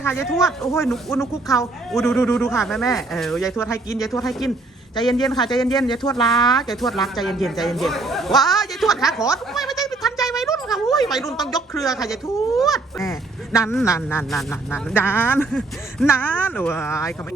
เลยค่ะยายทวดโอ้ยหนุกอุนุคุกเขาอู้ดูดูดูดูค่ะแม่แม่เออยายทวดให้กินยายทวดให้กินใจเย็นๆค่ะใจเย็นๆยายทวดรักยายทวดรักใจเย็นๆใจเย็นๆว้ายายทวดขาขอไม่ไม่ใช่ทันใจวัยรุ่นค่ะอุ้ยวัยรุ่นต้องยกเครือค่ะยายทวดแม่นั่นนั่นนั่นนั่นนั่นนั่นนั่นนั่นโอ้ยเขาไม่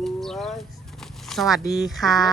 สวัสดีค่ะ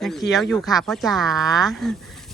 ยังเคี้ยวอยู่ค่ะพ่อจ๋า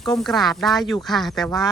ก้มกราบได้อยู่ค่ะ แต่ว่า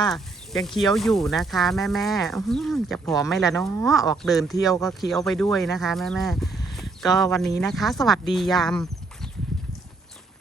ยังเคี้ยวอยู่นะคะ แม่แม่จะผอมไหมล่ะเนาะออกเดินเที่ยวก็เคี้ยวไปด้วยนะคะ แม่แม่ก็วันนี้นะคะ สวัสดียาม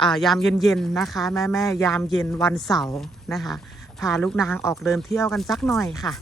อ่ายามเย็นๆนะคะ แม่แม่ยามเย็นวันเสาร์นะคะ พาลูกนางออกเดินเที่ยวกันสักหน่อยค่ะ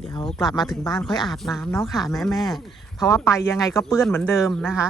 เดี๋ยวกลับมาถึงบ้านค่อยอาบน้ำเนาะค่ะ แม่แม่เพราะว่าไปยังไงก็เปื้อนเหมือนเดิมนะคะ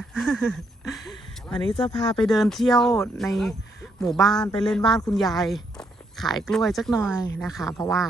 วันนี้จะพาไปเดินเที่ยวในหมู่บ้านไปเล่นบ้านคุณยาย ขายกล้วยสักหน่อยนะคะ เพราะว่า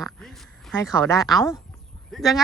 ให้เขาได้เอ้ายังไง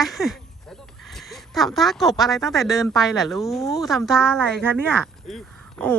ทำท่ากบอะไรตั้งแต่เดินไปแหละลูกทำท่าอะไรคะเนี่ย โอ้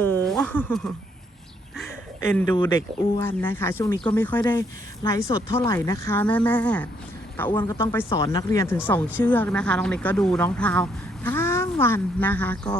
เอ็นดูเด็กอ้วนนะคะ ช่วงนี้ก็ไม่ค่อยได้ไลฟ์สดเท่าไหร่นะคะแม่แม่ๆตาอ้วนก็ต้องไปสอนนักเรียนถึงสองเชือกนะคะน้องเน็กก็ดูน้องพราวทั้งวันนะคะ ก็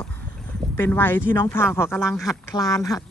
เป็นวัยที่น้องพราวเขากำลังหัดคลานหัด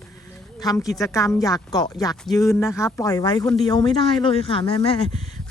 ทำกิจกรรมอยากเกาะอยากยืนนะคะ ปล่อยไว้คนเดียวไม่ได้เลยค่ะ แม่แม่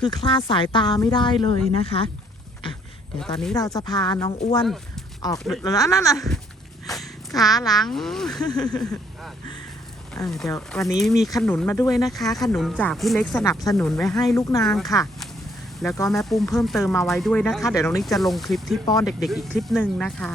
คือคลาดสายตาไม่ได้เลยนะคะะเดี๋ยวตอนนี้เราจะพาน้องอ้วนออกเดินแล้วนั่นน่ะขาหลังเเดี๋ยววันนี้มีขนุนมาด้วยนะคะ ขนุนจากพี่เล็กสนับสนุนไว้ให้ลูกนางค่ะ แล้วก็แม่ปุ้มเพิ่มเติมมาไว้ด้วยนะคะ เดี๋ยวน้องนิกจะลงคลิปที่ป้อนเด็ก ๆ อีกคลิปหนึ่งนะคะ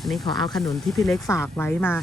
อันนี้ขอเอาขนุนที่พี่เล็กฝากไว้มา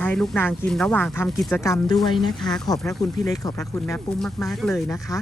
ให้ลูกนางกินระหว่างทำกิจกรรมด้วยนะคะ ขอบพระคุณพี่เล็กขอบพระคุณแม่ปุ้มมากๆเลยนะคะ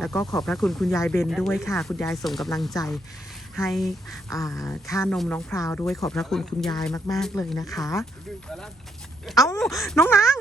แล้วก็ขอบพระคุณคุณยายเบนด้วยค่ะ คุณยายส่งกำลังใจ ให้อ่าค่านมน้องพราวด้วยขอบพระคุณคุณยายมาก ๆเลยนะคะ เอาน้องนาง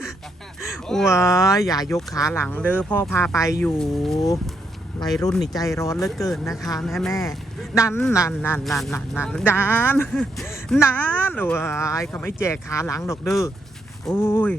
ว้าอย่ายกขาหลังเด้อพ่อพาไปอยู่วัยรุ่นนี่ใจร้อนเหลือเกินนะคะ แม่แม่ดันนั่นนั่นนั่นนั่นนั่นดันนันว้ายเขาไม่แจกขาหลังดอกเด้อ โอ้ย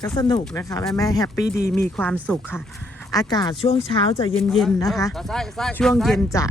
ก็สนุกนะคะ แม่แม่แฮปปี้ดีมีความสุขค่ะ อากาศช่วงเช้าจะเย็นๆนะคะ ช่วงเย็นจะ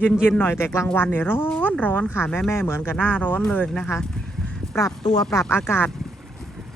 เย็นๆหน่อยแต่กลางวันเนี่ยร้อนร้อนค่ะ แม่แม่ๆเหมือนกับหน้าร้อนเลยนะคะ ปรับตัวปรับอากาศ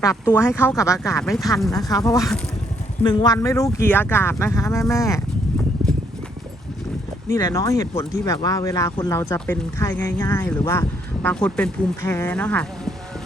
ปรับตัวให้เข้ากับอากาศไม่ทันนะคะ เพราะว่าหนึ่งวันไม่รู้กี่อากาศนะคะ แม่แม่ๆนี่แหละเนาะเหตุผลที่แบบว่าเวลาคนเราจะเป็นไข้ง่าย ๆ หรือว่าบางคนเป็นภูมิแพ้เนาะค่ะ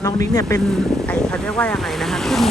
น้องนิกเนี่ยเป็นไอเขาเรียกว่ายังไงนะคะ ขึ้น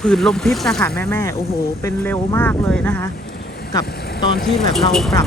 ผื่นลมพิษนะคะแม่แม่โอ้โห เป็นเร็วมากเลยนะคะ กับตอนที่แบบเราปรับ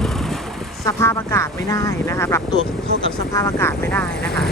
สภาพอากาศไม่ได้นะคะ ปรับตัวเข้ากับสภาพอากาศไม่ได้นะคะ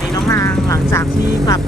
นี่น้องนางหลังจากที่กลับ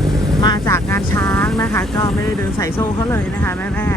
มาจากงานช้างนะคะ ก็ไม่ได้เดินใส่โซ่เขาเลยนะคะ แม่แม่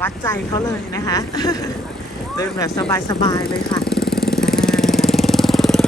วัดใจเขาเลยนะคะ เดินแบบสบายๆเลยค่ะ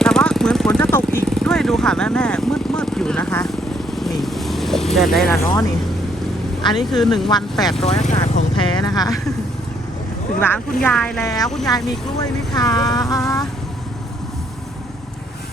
แต่ว่าเหมือนฝนจะตกอีกด้วยดูค่ะแม่แม่มืดมืดๆ อยู่นะคะ นี่เดินได้ละเนาะนี่ อันนี้คือหนึ่งวันแปดร้อยอากาศของแท้นะคะ ถึงร้านคุณยายแล้ว คุณยายมีกล้วยไหมคะ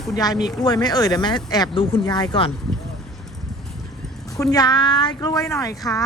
คุณยายมีกล้วยไหมเอ่ยเดี๋ยวแม่แอบดูคุณยายก่อน คุณยายกล้วยหน่อยค่ะ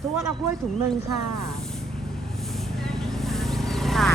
ทวดเอากล้วยถุงหนึ่งค่ะ ค่ะ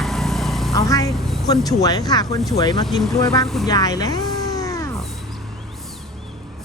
เอาให้คนฉวยค่ะ คนฉวยมากินกล้วยบ้านคุณยายแล้ว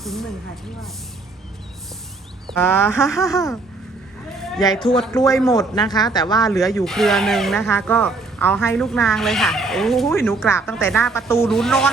ถุงหนึ่งค่ะทวดอ่าฮ่าฮ่าฮ่ายายทวดกล้วยหมดนะคะ แต่ว่าเหลืออยู่เครือหนึ่งนะคะ ก็เอาให้ลูกนางเลยค่ะโอ้ยหนูกราบตั้งแต่หน้าประตูหนูนอน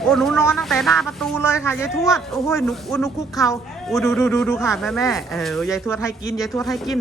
โอ้หนูนอนตั้งแต่หน้าประตูเลยค่ะยายทวดโอ้ยหนูอุหนูคุกเขาโอ้ดูดูดูดูค่ะแม่แม่เออยายทวดให้กินยายทวดให้กิน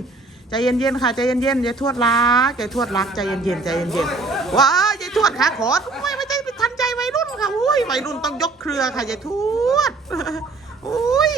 ใจเย็นๆค่ะใจเย็นๆยายทวดรักยายทวดรักใจเย็นๆใจเย็นๆว้ายยายทวดขาขอ อุ้ยวัยรุ่นต้องยกเครือค่ะยายทวดอุ้ย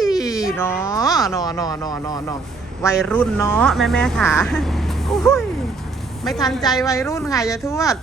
เนาะเนาะเนาะเนาะเนาะเนาะวัยรุ่นเนาะแม่แม่ค่ะอุ้ยไม่ทันใจวัยรุ่นค่ะยายทวด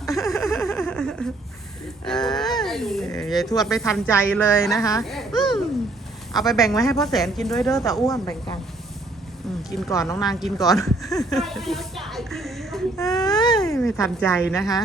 เอ้ยยายทวดไม่ทันใจเลยนะคะเอาไปแบ่งไว้ให้พ่อแสนกินด้วยเด้อแต่อ้วนแบ่งกันกินก่อนน้องนางกินก่อนไม่ทันใจนะคะ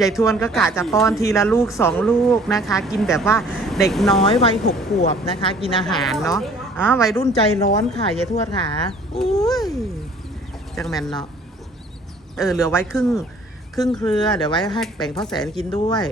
ยายทวนก็กะจะป้อนทีละลูกสองลูกนะคะ กินแบบว่าเด็กน้อยวัยหกขวบนะคะ กินอาหารเนาะอ๋อวัยรุ่นใจร้อนค่ะยายทวดค่ะอุ้ยจังแมนเนาะเออเหลือไว้ครึ่งครึ่งเครือ เดี๋ยวไว้ให้แบ่งพ่อแสนกินด้วย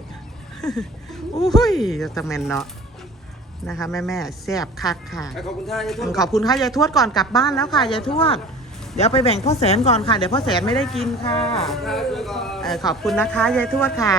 อุ้ยจะแมนเนาะนะคะแม่แม่ๆแซ่บคักค่ะขอบคุณท่านยายทวดขอบคุณค่ะยายทวดก่อนกลับบ้านแล้วค่ะยายทวด เดี๋ยวไปแบ่งพ่อแสนก่อนค่ะ เดี๋ยวพ่อแสนไม่ได้กินค่ะเออขอบคุณนะคะยายทวดค่ะ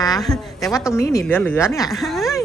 แต่ว่าตรงนี้นี่เหลือๆเนี่ยเฮ้ย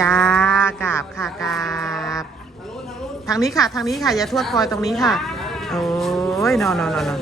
จ้ากราบค่ะกราบทางนี้ค่ะ ทางนี้ค่ะยายทวดคอยตรงนี้ค่ะ โอ้ยนอนนอนนอน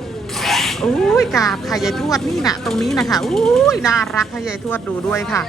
อุ้ยกราบค่ะยายทวดนี่นะตรงนี้นะคะอุ้ยน่ารักค่ะยายทวดดูด้วยค่ะ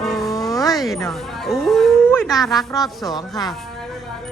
โอ้ยเนาะอุ้ยน่ารักรอบสองค่ะ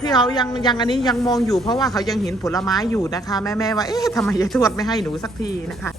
ที่เขายังยังอันนี้ยังมองอยู่ เพราะว่าเขายังเห็นผลไม้อยู่นะคะแม่แม่ว่าเอ๊ะทำไมยายทวดไม่ให้หนูสักทีนะคะ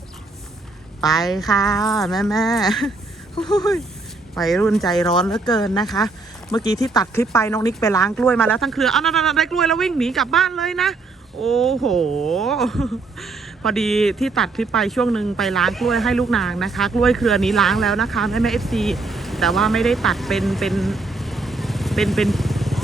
ไปค่ะแม่แม่ไปรุ่นใจร้อนเหลือเกินนะคะ เมื่อกี้ที่ตัดคลิปไปน้องนิกไปล้างกล้วยมาแล้วทั้งเครือเอานั่นได้กล้วยแล้ววิ่งหนีกลับบ้านเลยนะโอ้โห พอดีที่ตัดคลิปไปช่วงหนึ่งไปล้างกล้วยให้ลูกนางนะคะ กล้วยเครือนี้ล้างแล้วนะคะแม่แม่เอฟซีแต่ว่าไม่ได้ตัดเป็นเป็นเป็นเป็น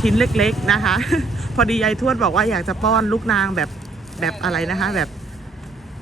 ชิ้นเล็กๆนะคะ พอดียายทวดบอกว่าอยากจะป้อนลูกนางแบบแบบอะไรนะคะ แบบ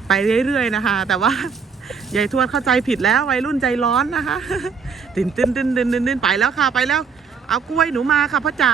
ไปเรื่อยๆนะคะ แต่ว่ายายทวดเข้าใจผิดแล้ววัยรุ่นใจร้อนนะคะตื่นตื่นตื่นตื่นตื่นไปแล้วค่ะไปแล้ว เอากล้วยหนูมาค่ะพ่อจ๋า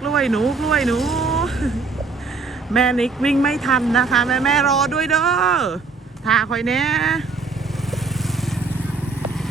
กล้วยหนูกล้วยหนู แม่นิกวิ่งไม่ทันนะคะ แม่แม่รอด้วยเด้อทาคอยแน่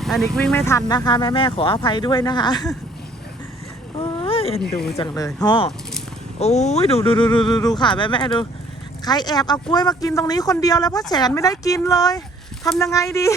แม่นิกวิ่งไม่ทันนะคะ แม่แม่ขออภัยด้วยนะคะ เอ็นดูจังเลยฮ่อโอ้ยดูดูดูดูดูดูค่ะแม่แม่ดู ใครแอบเอากล้วยมากินตรงนี้คนเดียวแล้วพ่อแสนไม่ได้กินเลยทำยังไงดี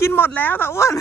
กินหมดแล้วแต่อ้วน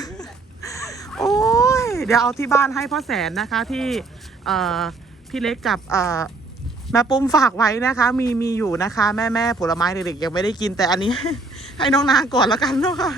โอ้ยเดี๋ยวเอาที่บ้านให้พ่อแสนนะคะที่เอ่อพี่เล็กกับเอ่อแม่ปุ้มฝากไว้นะคะ มีมีอยู่นะคะ แม่แม่ผลไม้เด็กๆยังไม่ได้กินแต่อันนี้ ให้น้องนางก่อนแล้วกันเนาะค่ะ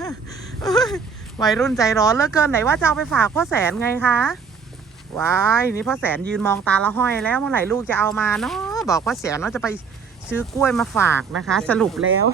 วัยรุ่นใจร้อนเหลือเกินไหนว่าจะเอาไปฝากพ่อแสนไงคะ ว้ายนี่พ่อแสนยืนมองตาละห้อยแล้วเมื่อไหร่ลูกจะเอามาเนาะบอกพ่อแสนว่าจะไปซื้อกล้วยมาฝากนะคะ สรุปแล้ว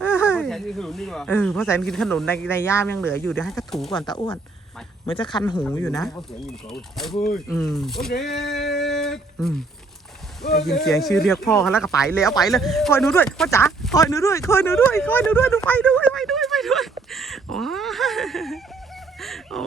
เอ้ยแทนที่ขนุนดีกว่าเออพ่อแสนกินขนมในในย่ามยังเหลืออยู่เดี๋ยวให้กระถูก่อนตาอ้วน เหมือนจะคันหูอยู่นะเสียงยินเขาไปเฮ้ยอืมโอเคอืมได้ยินเสียงชื่อเรียกพ่อเขาแล้วก็ไปเลยเอาไปเลยคอยหนูด้วยพ่อจ๋าคอยหนูด้วยคอยหนูด้วยคอยหนูด้วยหนูไปด้วยไปด้วยไปด้วยว้ายโอ้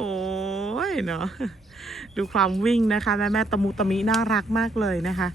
ยเนาะ ดูความวิ่งนะคะแม่แม่ตะมุตะมิน่ารักมากเลยนะคะ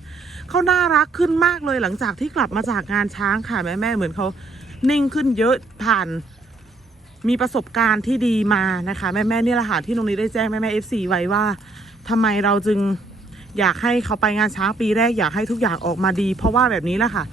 เขาน่ารักขึ้นมากเลยหลังจากที่กลับมาจากงานช้างค่ะแม่แม่เหมือนเขานิ่งขึ้นเยอะผ่านมีประสบการณ์ที่ดีมานะคะ แม่แม่เนี่ยแหละค่ะที่ตรงนี้ได้แจ้งแม่แม่เอฟซีไว้ว่าทำไมเราจึงอยากให้เขาไปงานช้างปีแรกอยากให้ทุกอย่างออกมาดี เพราะว่าแบบนี้แหละค่ะ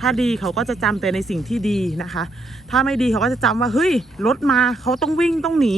ถ้าดีเขาก็จะจำแต่ในสิ่งที่ดีนะคะ ถ้าไม่ดีเขาก็จะจำว่าเฮ้ยรถมาเขาต้องวิ่งต้องหนี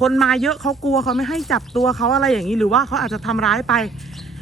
คนมาเยอะเขากลัวเขาไม่ให้จับตัวเขาอะไรอย่างนี้ หรือว่าเขาอาจจะทำร้ายไป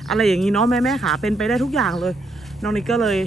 อะไรอย่างนี้เนาะแม่แม่ขาเป็นไปได้ทุกอย่างเลย น้องนิกก็เลย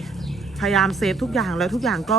พยายามเซฟทุกอย่างแล้วทุกอย่างก็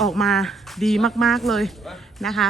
ออกมาดีมากๆเลยนะคะ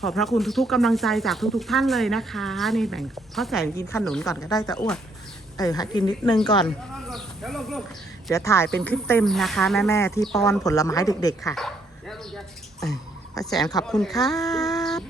ขอบพระคุณทุกๆกำลังใจจากทุก ๆ ท่านเลยนะคะนี่แบ่งพ่อแสนกินขนุนก่อนก็ได้แต่อ้วนเออให้กินนิดนึงก่อน เดี๋ยวถ่ายเป็นคลิปเต็มนะคะ แม่ๆที่ป้อนผลไม้เด็ก ๆ ค่ะพ่อแสนขอบคุณครับ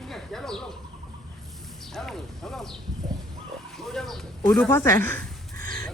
อุ้ยดูพ่อแสน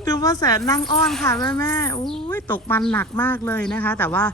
ดูพ่อแสนนั่งอ้อนค่ะแม่แม่อุ้ยตกมันหนักมากเลยนะคะ แต่ว่า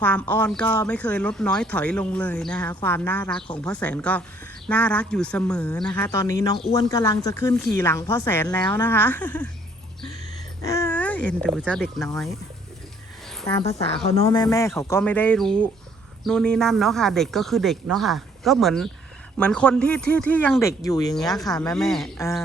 ความอ้อนก็ไม่เคยลดน้อยถอยลงเลยนะคะ ความน่ารักของพ่อแสนก็น่ารักอยู่เสมอนะคะ ตอนนี้น้องอ้วนกำลังจะขึ้นขี่หลังพ่อแสนแล้วนะคะเอ็นดูเจ้าเด็กน้อย ตามภาษาเขาเนาะแม่แม่เขาก็ไม่ได้รู้ นู่นนี่นั่นเนาะค่ะ เด็กก็คือเด็กเนาะค่ะ ก็เหมือน เหมือนคนที่ที่ที่ยังเด็กอยู่อย่างเงี้ยค่ะ แม่แม่ๆอ่า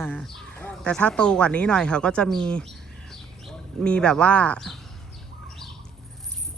แต่ถ้าโตกว่านี้หน่อยเขาก็จะมีมีแบบว่า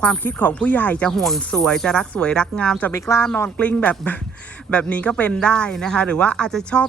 ความคิดของผู้ใหญ่จะห่วงสวยจะรักสวยรักงามจะไม่กล้านอนกลิ้งแบบแบบนี้ก็เป็นได้นะคะ หรือว่าอาจจะชอบ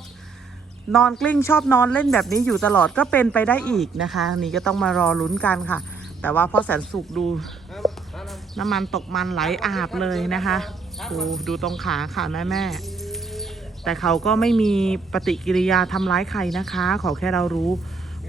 นอนกลิ้งชอบนอนเล่นแบบนี้อยู่ตลอดก็เป็นไปได้อีกนะคะอันนี้ก็ต้องมารอลุ้นกันค่ะ แต่ว่าพ่อแสนสุกดู น้ำมันตกมันไหลอาบเลยนะคะโอ้ดูตรงขาค่ะแม่แม่ๆ แต่เขาก็ไม่มีปฏิกิริยาทำร้ายใครนะคะ ขอแค่เรารู้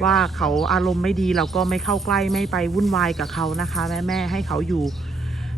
ว่าเขาอารมณ์ไม่ดีเราก็ไม่เข้าใกล้ไม่ไปวุ่นวายกับเขานะคะแม่แม่ให้เขาอยู่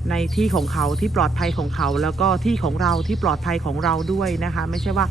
ในที่ของเขาที่ปลอดภัยของเขา แล้วก็ที่ของเราที่ปลอดภัยของเราด้วยนะคะ ไม่ใช่ว่า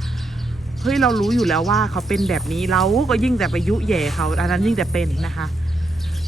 เฮ้ยเรารู้อยู่แล้วว่าเขาเป็นแบบนี้เราก็ยิ่งแต่ไปยุแย่เขาอันนั้นยิ่งแต่เป็นนะคะ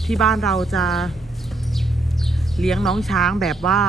ที่บ้านเราจะเลี้ยงน้องช้างแบบว่า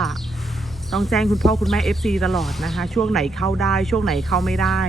ต้องแจ้งคุณพ่อคุณแม่ FC ตลอดนะคะ ช่วงไหนเข้าได้ช่วงไหนเข้าไม่ได้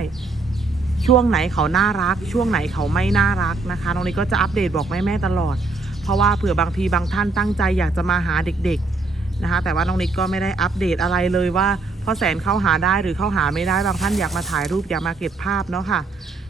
ช่วงไหนเขาน่ารัก ช่วงไหนเขาไม่น่ารักนะคะน้องนี้ก็จะอัปเดตบอกแม่แม่ตลอด เพราะว่าเผื่อบางทีบางท่านตั้งใจอยากจะมาหาเด็กๆนะคะแต่ว่าน้องนิกก็ไม่ได้อัปเดตอะไรเลยว่าพ่อแสนเข้าหาได้หรือเข้าหาไม่ได้บางท่านอยากมาถ่ายรูปอยากมาเก็บภาพเนาะค่ะ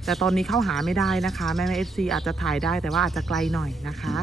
แต่ตอนนี้เข้าหาไม่ได้นะคะ แม่แม่เอฟซีอาจจะถ่ายได้แต่ว่าอาจจะไกลหน่อยนะคะ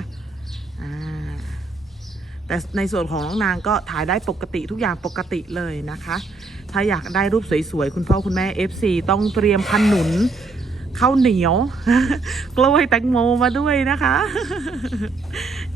อ่า แต่ในส่วนของน้องนางก็ถ่ายได้ปกติทุกอย่างปกติเลยนะคะ ถ้าอยากได้รูปสวยๆ คุณพ่อคุณแม่ FC ต้องเตรียมขนุนข้าวเหนียวกล้วยแตงโมมาด้วยนะคะ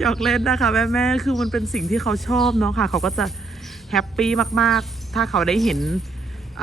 หยอกเล่นนะคะแม่แม่คือมันเป็นสิ่งที่เขาชอบเนาะค่ะ เขาก็จะแฮปปี้มากๆ ถ้าเขาได้เห็นอ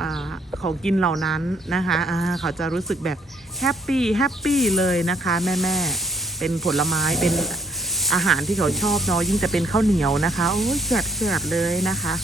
ของกินเหล่านั้นนะคะเขาจะรู้สึกแบบแฮปปี้แฮปปี้เลยนะคะ แม่แม่เป็นผลไม้เป็น อาหารที่เขาชอบเนาะยิ่งจะเป็นข้าวเหนียวนะคะโอ้ยแสบๆเลยนะคะ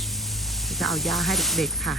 จะเอาย่าให้เด็กๆค่ะ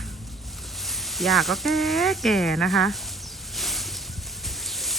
ย่าก็แก่แก่นะคะ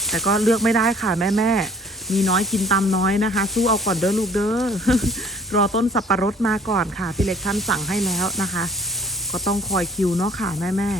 แต่ก็เลือกไม่ได้ค่ะแม่แม่มีน้อยกินตามน้อยนะคะ สู้เอาก่อนเด้อลูกเด้อรอต้นสับปะรดมาก่อนค่ะ พี่เล็กท่านสั่งให้แล้วนะคะ ก็ต้องคอยคิวเนาะค่ะแม่แม่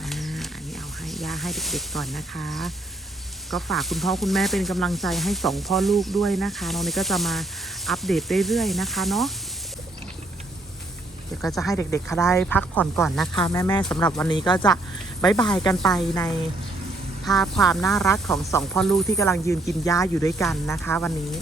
อ่าอันนี้เอาให้ย่าให้เด็กๆก่อนนะคะ ก็ฝากคุณพ่อคุณแม่เป็นกำลังใจให้สองพ่อลูกด้วยนะคะ น้องนี่ก็จะมาอัปเดตเรื่อยๆนะคะเนาะเดี๋ยวก็จะให้เด็กๆเขาได้พักผ่อนก่อนนะคะ แม่ๆสำหรับวันนี้ก็จะบายบายกันไปในภาพความน่ารักของสองพ่อลูกที่กำลังยืนกินหญ้าอยู่ด้วยกันนะคะ วันนี้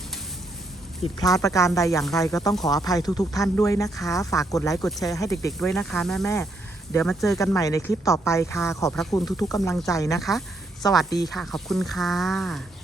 ผิดพลาดประการใดอย่างไรก็ต้องขออภัยทุก ๆ ท่านด้วยนะคะ ฝากกดไลค์กดแชร์ให้เด็ก ๆ ด้วยนะคะ แม่ๆเดี๋ยวมาเจอกันใหม่ในคลิปต่อไปค่ะ ขอบพระคุณทุก ๆกำลังใจนะคะ สวัสดีค่ะ ขอบคุณค่ะ